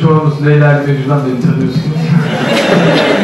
Çoğunuz Leyla ile Mecnun'dan beni tanıyorsunuz.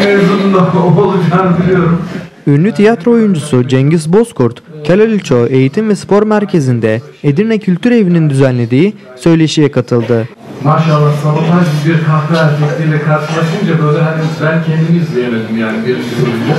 Mezunun da olacağını biliyorum. Ünlü tiyatro oyuncusu Cengiz Bozkurt, Kelalilço Eğitim ve Spor Merkezi'nde Edirne Kültür Evi'nin düzenlediği söyleşiye katıldı. Maşallah sabotaj bir kahve erkekliğiyle karşılaşınca böyle hani ben kendimi izleyemedim yani birinci bölümde.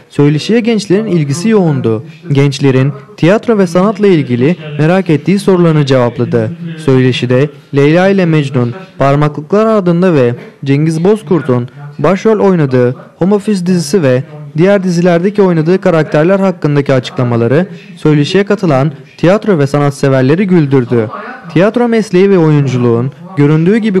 Söyleşiye gençlerin ilgisi yoğundu. Gençlerin tiyatro ve sanatla ilgili merak ettiği sorularını cevapladı. Söyleşide Leyla ile Mecnun, Parmaklıklar adında ve Cengiz Bozkurt'un başrol oynadığı Home Office dizisi ve diğer dizilerdeki oynadığı karakterler hakkındaki açıklamaları söyleşiye katılan tiyatro ve sanatseverleri güldürdü. Tiyatro mesleği ve oyunculuğun göründüğü gibi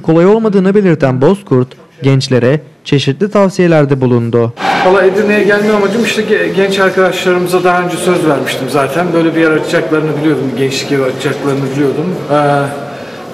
kolay olmadığını belirten Bozkurt, gençlere çeşitli tavsiyelerde bulundu. Valla Edirne'ye gelme amacım işte ge- genç arkadaşlarımıza daha önce söz vermiştim zaten. Böyle bir yer açacaklarını biliyordum, gençlik evi açacaklarını biliyordum. Ee,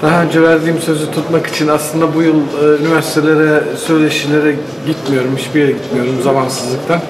daha önce verdiğim sözü tutmak için aslında bu yıl e, üniversitelere, söyleşilere gitmiyorum, hiçbir yere gitmiyorum zamansızlıktan.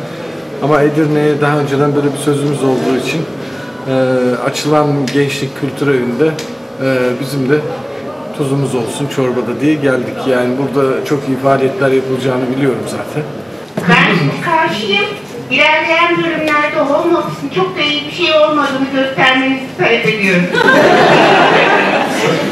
Ama Edirne'ye daha önceden böyle bir sözümüz olduğu için e, açılan gençlik kültür evinde e, bizim de tuzumuz olsun çorbada diye geldik. Yani burada çok iyi faaliyetler yapılacağını biliyorum zaten. Ben karşıyım. İlerleyen bölümlerde home office'in çok da iyi bir şey olmadığını göstermenizi talep ediyorum.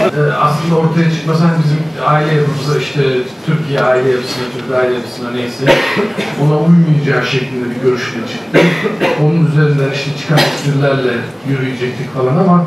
Ee, aslında ortaya çıkmasa hani bizim aile yapımıza işte Türkiye aile yapısına, Türk aile yapısına neyse ona uymayacağı şeklinde bir görüşle çıktı. Onun üzerinden işte çıkan fikirlerle yürüyecektik falan ama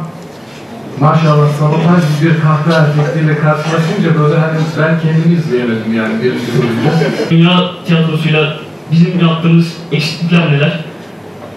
maşallah sabotaj bir kahve erkekliğiyle karşılaşınca böyle hani ben kendimi izleyemedim yani birinci bölümde. Dünya tiyatrosuyla bizim yaptığımız eksiklikler neler?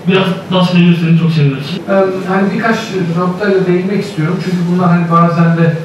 Biraz daha söyleyebilirseniz çok seviniriz. Ee, hani birkaç noktayla değinmek istiyorum çünkü bunlar hani bazen de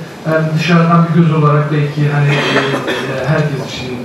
dışarıdan bir göz olarak belki hani e, herkes için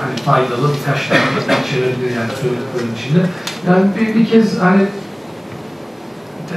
hani faydalı birkaç tane içerebilir yani söylediklerim içinde. Yani bir, bir kez hani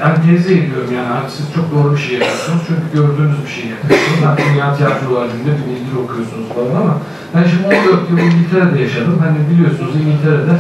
yani teyze ediyorum yani hani siz çok doğru bir şey yapıyorsunuz çünkü gördüğünüz bir şey yapıyorsunuz. Hani dünya tiyatrolar günde bir bildiri okuyorsunuz falan ama ben şimdi 14 yıl İngiltere'de yaşadım. Hani biliyorsunuz İngiltere'de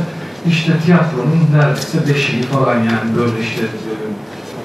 işte tiyatronun neredeyse beşiği falan yani böyle işte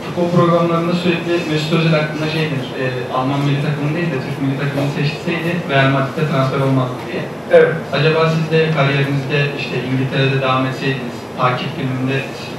Futbol programlarında sürekli Mesut Özil hakkında şey denir, e, Alman milli takımı değil de Türk milli takımını seçseydi Real Madrid'de transfer olmazdı diye. Evet. Acaba siz de kariyerinizde işte İngiltere'de devam etseydiniz, takip filminde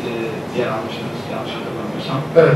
e, yer almıştınız yanlış hatırlamıyorsam. Evet.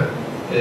E,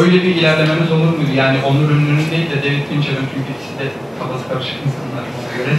öyle bir ilerlemeniz olur muydu? Yani Onur Ünlü'nün değil de David Fincher'ın çünkü ikisi de kafası karışık insanlar ona göre.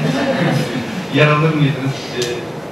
yer alır mıydınız e,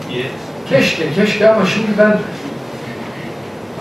diye. Keşke, keşke ama şimdi ben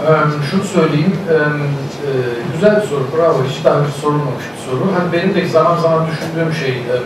e, şunu söyleyeyim, e, e, güzel bir soru, bravo, hiç daha önce sorulmamış bir soru. Hani benim de zaman zaman düşündüğüm şey e,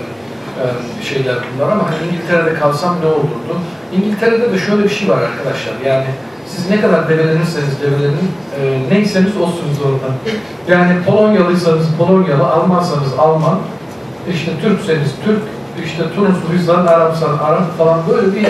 e, şeyler bunlar ama hani İngiltere'de kalsam ne olurdu? İngiltere'de de şöyle bir şey var arkadaşlar, yani siz ne kadar develenirseniz develenin, e, neyseniz olsunuz orada. Yani Polonyalıysanız Polonyalı, Almansanız Alman, işte Türkseniz Türk, işte Tunusluysan Arapsan Arap falan böyle bir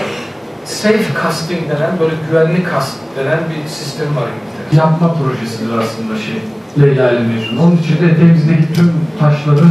safe casting denen, böyle güvenli kast denen bir sistem var İngiltere'de. Yapma projesidir aslında şey, Leyla ile Mecnun. Onun için de eteğimizdeki tüm taşları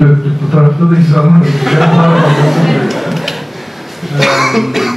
döktük. Bu tarafta da insanlar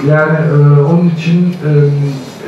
Yani e, onun için e,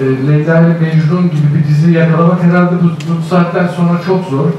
e, Leyla ile Mecnun gibi bir dizi yakalamak herhalde bu, bu saatten sonra çok zor.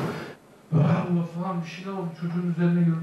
Ah, falan bir şeyler oldu çocuğun üzerine yürüdüler.